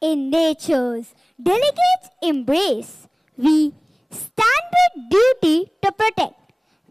in nature's delicate embrace. We stand with duty to protect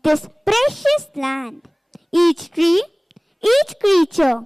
this precious land. Each tree, each creature,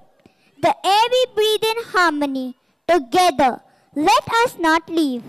the air we breathe in harmony. Together, let us not leave.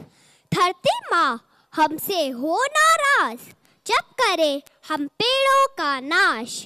धरती माँ हमसे हो नाराज़ जब करे हम पेड़ों का नाश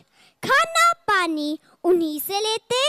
खाना पानी उन्हीं से लेते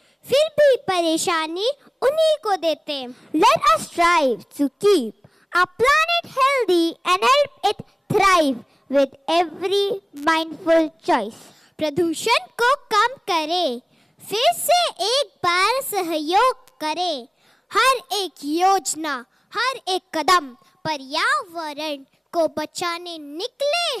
फिर भी परेशानी उन्हीं को देते Let us strive to keep our planet healthy and help it thrive with every mindful choice. प्रदूषण को कम करे, फिर से एक बार सहयोग करे। हर एक योजना, हर एक कदम पर्यावरण को बचाने निकले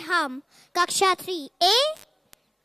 हम। कक्षा थ्री ए,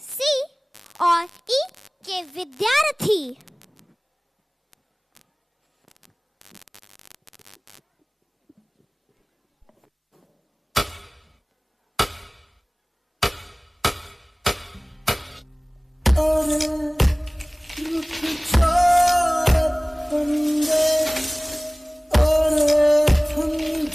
सी और ई e के विद्यार्थी।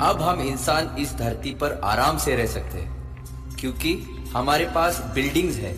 अब हम इंसान इस धरती पर आराम से रह सकते हैं, क्योंकि हमारे पास बिल्डिंग्स है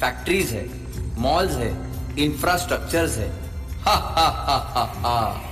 फैक्ट्रीज है मॉल्स है इंफ्रास्ट्रक्चर्स है। हा हा हा हा हा।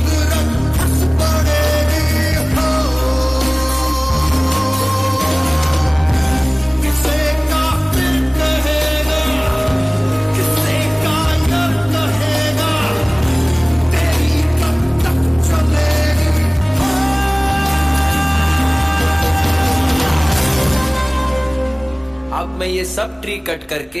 मैं ये सब ट्री कट करके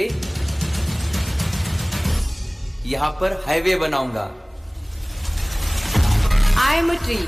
यहाँ पर हाईवे बनाऊँगा। I am a tree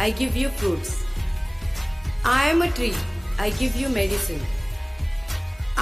I give you fruit I am a tree I give you medicine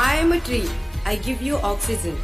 I am a tree I give you oxygen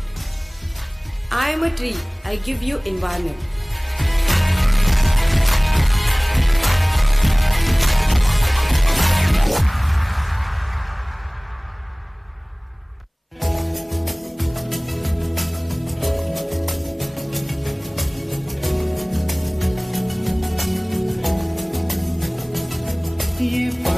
I am a tree I give you environment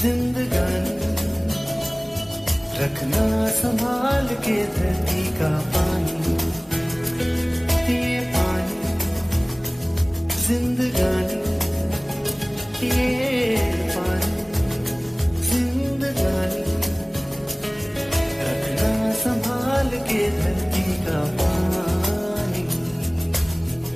जिंदगानी। रखना संभाल के धरती का पानी।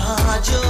I just.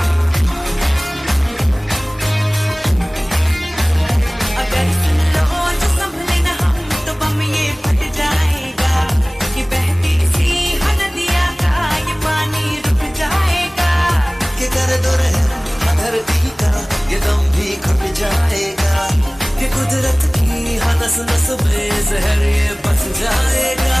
नस नस बेजहर ये बस जाएगा।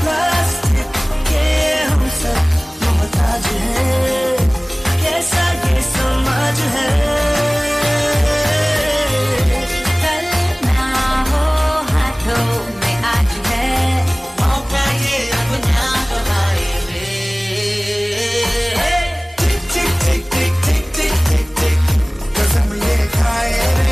प्लास्टिक के हम सब समाज है।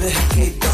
baby, keep